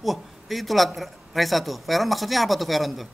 Wah, itulah Reza tuh. Veron maksudnya apa tuh Veron tuh?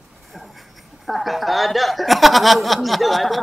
Gak ada. Tidak ada.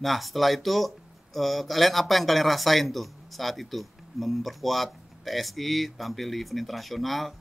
Nah, setelah itu eh, kalian apa yang kalian rasain tuh saat itu memperkuat TSI tampil di event internasional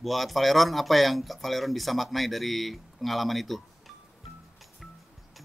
buat Valeron apa yang Valeron bisa maknai dari pengalaman itu?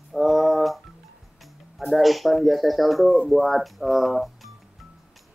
eh ada event JSSL tuh buat eh,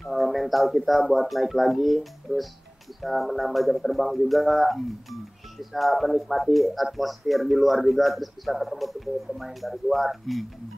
eh, mental kita buat naik lagi terus bisa menambah jam terbang juga Hmm, hmm, bisa menikmati atmosfer di luar juga terus bisa ketemu temu pemain dari luar hmm, hmm.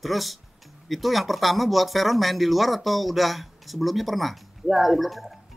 Terus itu yang pertama buat Veron main di luar atau udah sebelumnya pernah? ya itu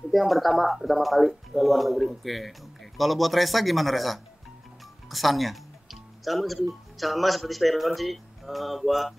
itu yang pertama pertama kali ke luar negeri Oke, oke. Kalau buat Reza gimana Reza? Kesannya? Sama seperti sama seperti Spiron sih eh, buat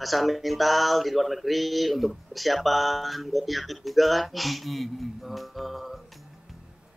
asal mental di luar negeri untuk persiapan buat Yakut juga kan. Hmm, hmm, hmm. Eh,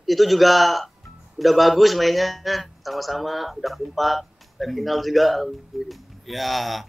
itu juga udah bagus mainnya sama-sama udah kompak dan Hmm. final juga alhamdulillah. Ya,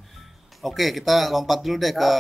oke kita lompat dulu deh ke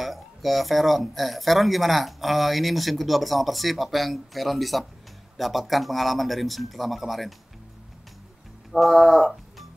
ke Veron. Eh, Veron gimana? Eh, ini musim kedua bersama Persib. Apa yang Veron bisa dapatkan pengalaman dari musim pertama kemarin? Eh,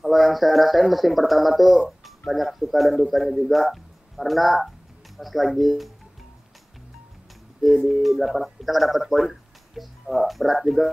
kalau yang saya rasain musim pertama tuh banyak suka dan dukanya juga karena pas lagi di, di 8 kita nggak dapat poin eh, berat juga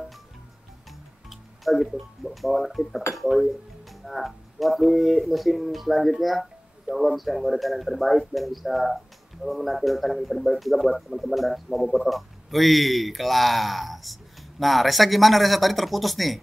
gitu bawa nasib dapat poin nah buat di musim selanjutnya insya Allah bisa memberikan yang terbaik dan bisa selalu menampilkan yang terbaik juga buat teman-teman dan semua bobotoh Wih, kelas. Nah, Reza gimana Reza tadi terputus nih?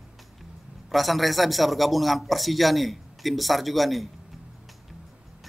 Perasaan Reza bisa bergabung dengan Persija nih, tim besar juga nih.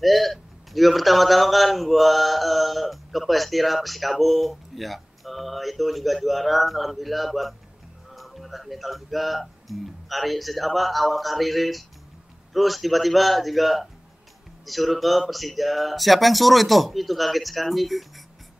Eh, juga pertama-tama kan gua eh, ke Pestira Persikabo Ya. Eh, itu juga juara alhamdulillah buat uh, mengatasi mental juga Hmm. karir sejak apa awal karir terus tiba-tiba juga disuruh ke Persija Siapa yang suruh itu? itu kaget sekali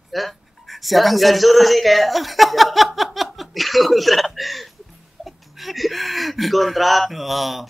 ya Siapa yang nggak suruh? disuruh sih kayak kontrak kontrak Oh.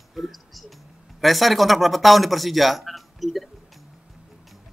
Reza dikontrak berapa tahun di Persija?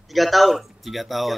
Tiga, tiga tahun Tiga tahun.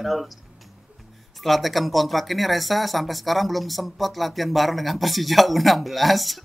Setelah tekan kontrak ini Reza sampai sekarang belum sempat latihan bareng dengan Persija U16.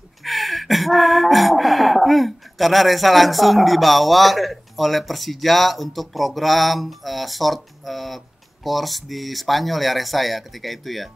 Karena Reza langsung dibawa oleh Persija untuk program eh, short eh, course di Spanyol ya Reza ya ketika itu ya.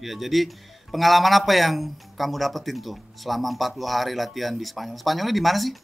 Ya, jadi pengalaman apa yang kamu dapetin tuh selama 40 hari latihan di Spanyol? Spanyolnya di mana sih?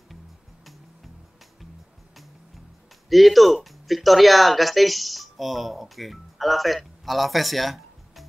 di itu Victoria Gasteiz Oh, oke. Alaves Alaves ya.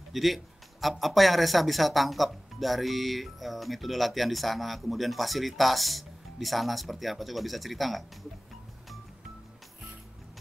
Jadi ap- apa yang Reza bisa tangkap dari eh, metode latihan di sana, kemudian fasilitas di sana seperti apa? Coba bisa cerita nggak?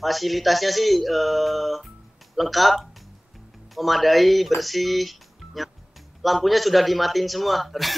fasilitasnya sih eh, lengkap, memadai, bersih. Ya, Lampunya sudah dimatiin semua, harus.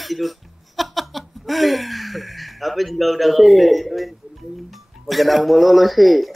HP, HP juga udah dituin. Begadang mulu lu sih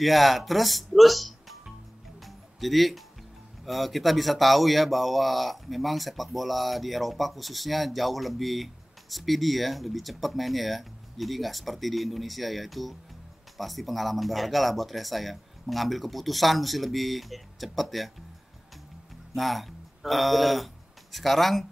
Ya, terus Terus jadi eh, kita bisa tahu ya bahwa memang sepak bola di Eropa khususnya jauh lebih speedy ya, lebih cepat mainnya ya. Jadi nggak seperti di Indonesia ya itu pasti pengalaman berharga lah buat Reza ya. Mengambil keputusan mesti lebih cepat ya. Nah, nah, Eh, sekarang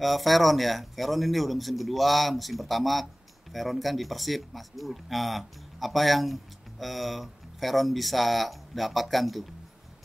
eh, Veron ya. Veron ini udah musim kedua, musim pertama Veron kan di Persib, Mas. Nah, apa yang eh, Veron bisa dapatkan tuh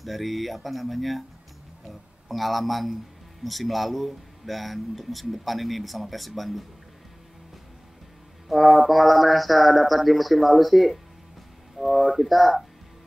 dari apa namanya eh, pengalaman musim lalu dan untuk musim depan ini bersama Persib Bandung. Eh, pengalaman yang saya dapat di musim lalu sih eh, kita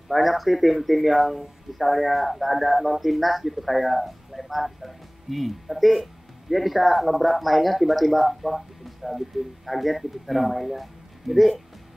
banyak sih tim-tim yang misalnya nggak ada non timnas gitu kayak Sleman misalnya Hmm. tapi dia bisa ngebrak mainnya tiba-tiba wah bisa bikin kaget gitu cara Hmm. mainnya jadi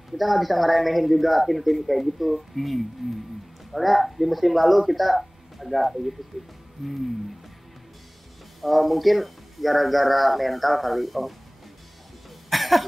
kita nggak bisa ngeremehin juga tim-tim kayak gitu Hmm, hmm, hmm. soalnya di musim lalu kita agak kayak gitu sih Hmm. Eh, mungkin gara-gara mental kali om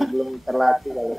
belum terlatih kali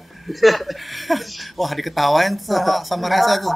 Wah, diketawain sama sama Reza tuh.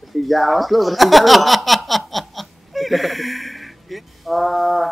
Persija awas lu Persija lu Eh,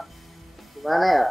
gimana ya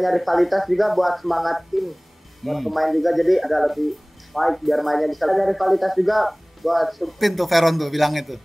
adanya rivalitas juga buat semangat tim buat Hmm. pemain juga jadi agak lebih baik biar mainnya bisa ada rivalitas juga buat Pin tuh Veron tuh bilang itu.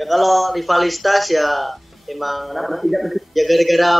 Ya kalau rivalitas ya emang kenapa tidak ya gara-gara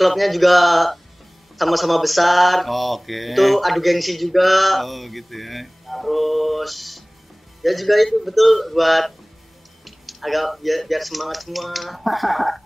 klubnya juga sama-sama besar. Oh, Oke. Itu adu gengsi juga. Oh gitu ya. Terus ya juga itu betul buat agak biar, biar semangat semua.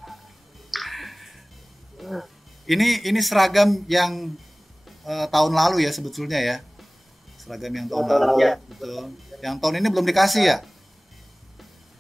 Ini ini seragam yang eh, tahun lalu ya sebetulnya ya. Seragam yang tahun Tahun lalu. lalu. Betul. Yang tahun ini belum dikasih ya?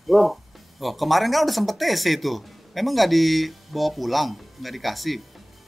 belum Oh, kemarin kan udah sempet TC itu. Memang nggak dibawa pulang, nggak dikasih.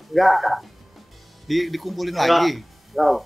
enggak Di, dikumpulin Enggak. lagi. enggak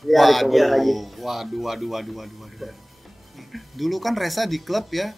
Iya, waduh, lagi. waduh, waduh, waduh, waduh, waduh. Dulu kan Reza di klub ya,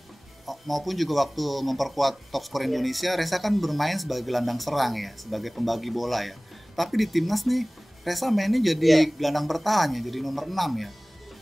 maupun juga waktu memperkuat top skor Iya. Indonesia, Reza kan bermain sebagai gelandang serang ya, sebagai pembagi bola ya. Tapi di timnas nih, Reza mainnya jadi Iya. gelandang bertahan ya, jadi nomor 6 ya.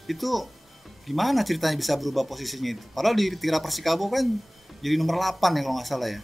Itu gimana ceritanya bisa berubah posisinya itu? Padahal di Tira Persikabo kan jadi nomor 8 ya kalau nggak salah ya.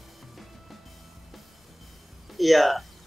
Iya.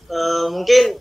Eh, mungkin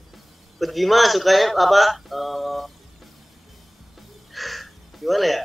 Coach Bima sukanya apa? eh, gimana ya?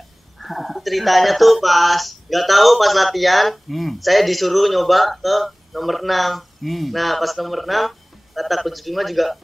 Ceritanya tuh pas nggak tahu pas latihan Hmm, saya disuruh nyoba ke nomor 6. hmm. Nah, pas nomor 6 kata Coach Bima juga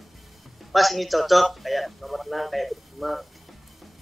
pas ini cocok kayak nomor 6 kayak Coach Bima.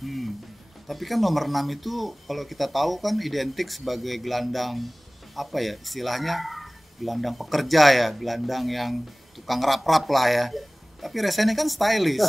Hmm. Tapi kan nomor 6 itu kalau kita tahu kan identik sebagai gelandang apa ya istilahnya gelandang pekerja ya, gelandang yang tukang rap-rap lah ya. Tapi Reza ini kan stylish.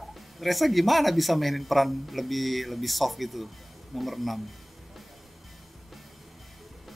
Reza gimana bisa mainin peran lebih lebih soft gitu nomor 6?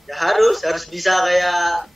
Ya harus harus bisa kayak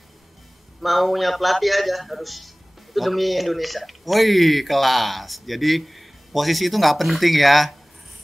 maunya pelatih aja harus itu Oh. demi Indonesia. Woi, kelas. Jadi posisi itu nggak penting ya.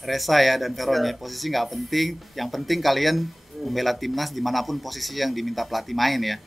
Reza ya dan Veron ya. Posisi nggak penting. Yang penting kalian membela timnas di mana pun posisi yang diminta pelatih main ya.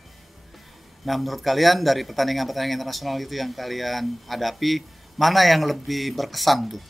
Nah, menurut kalian dari pertandingan-pertandingan internasional itu yang kalian hadapi, mana yang lebih berkesan tuh?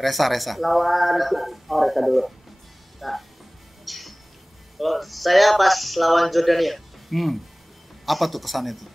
Reza, Reza. lawan oh Reza dulu Kalau saya pas lawan Jordania Hmm. Apa tuh kesan itu?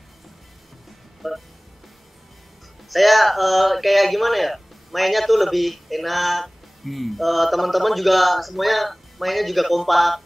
saya eh, kayak gimana ya mainnya tuh lebih enak Hmm. Eh, teman-teman juga semuanya mainnya juga kompak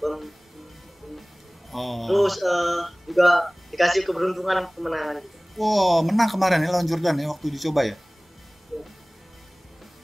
Oh. terus eh, juga dikasih keberuntungan kemenangan Wow, menang kemarin ya lawan Jordan ya waktu dicoba ya.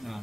Nah,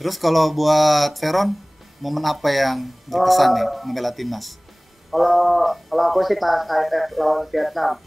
terus kalau buat Veron, momen apa yang berkesan Oh. nih membela timnas? kalau kalau aku sih pas AFF lawan Vietnam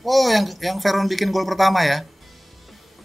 Oh, yang yang Veron bikin gol pertama ya?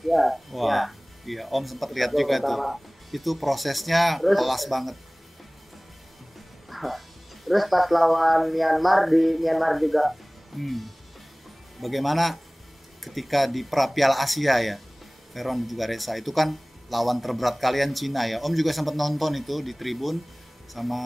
ya Wah, iya Om sempat lihat juga tuh. pertama. Itu prosesnya Terus- kelas banget. terus pas lawan Myanmar di Myanmar juga Hmm. Bagaimana ketika di pra Piala Asia ya, Veron juga Reza itu kan lawan terberat kalian Cina ya. Om juga sempat nonton itu di tribun sama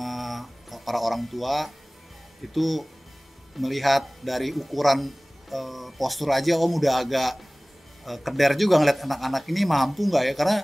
para orang tua. Itu melihat dari ukuran eh, postur aja Om udah agak eh, keder juga ngeliat anak-anak ini. Mampu nggak ya? Karena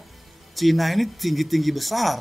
Cina ini tinggi-tinggi besar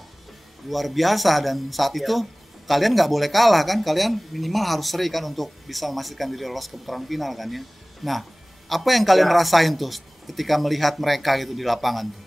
luar biasa. Dan saat Ya. itu kalian nggak boleh kalah kan? Kalian minimal harus seri kan untuk bisa memastikan diri lolos ke putaran final kan ya? Nah apa yang kalian Ya. rasain tuh ketika melihat mereka gitu di lapangan tuh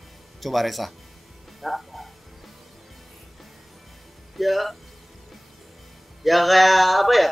coba Reza. Ya. Ya kayak apa ya?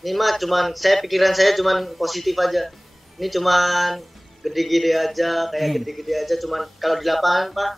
Ini mah cuman saya pikiran saya cuman positif aja. Ini cuman gede-gede aja kayak Hmm. gede-gede aja cuman kalau di lapangan pak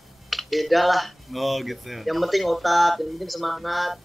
beda lah. Oh gitu. Yang penting otak yang penting semangat.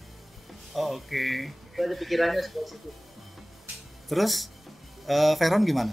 Oh oke. Itu aja pikirannya positif. Terus eh, Veron gimana?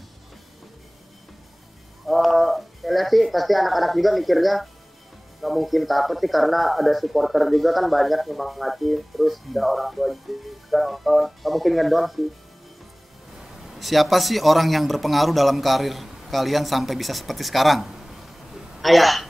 Eh, saya lihat sih pasti anak-anak juga mikirnya nggak mungkin takut sih karena ada supporter juga kan banyak nyemangatin terus Hmm. ada orang tua juga nonton nggak mungkin ngedon sih siapa sih orang yang berpengaruh dalam karir kalian sampai bisa seperti sekarang ayah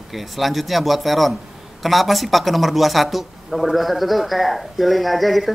oke selanjutnya buat Veron kenapa sih pakai nomor 21 nomor 21 tuh kayak feeling aja gitu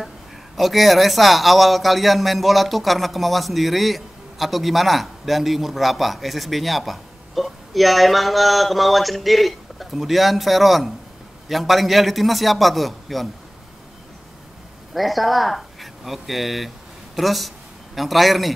Oke, Reza, awal kalian main bola tuh karena kemauan sendiri atau gimana? Dan di umur berapa? SSB-nya apa? Ya emang eh, kemauan sendiri Kemudian Veron, yang paling jahil di timnas siapa tuh, Yon? Resa lah Oke. Terus yang terakhir nih,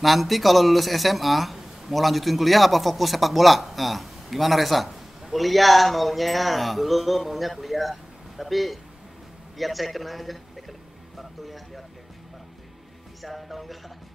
nanti kalau lulus SMA mau lanjutin kuliah apa fokus sepak bola? Nah, gimana Reza? kuliah maunya Ah. dulu maunya kuliah tapi lihat second aja second waktunya lihat bisa atau enggak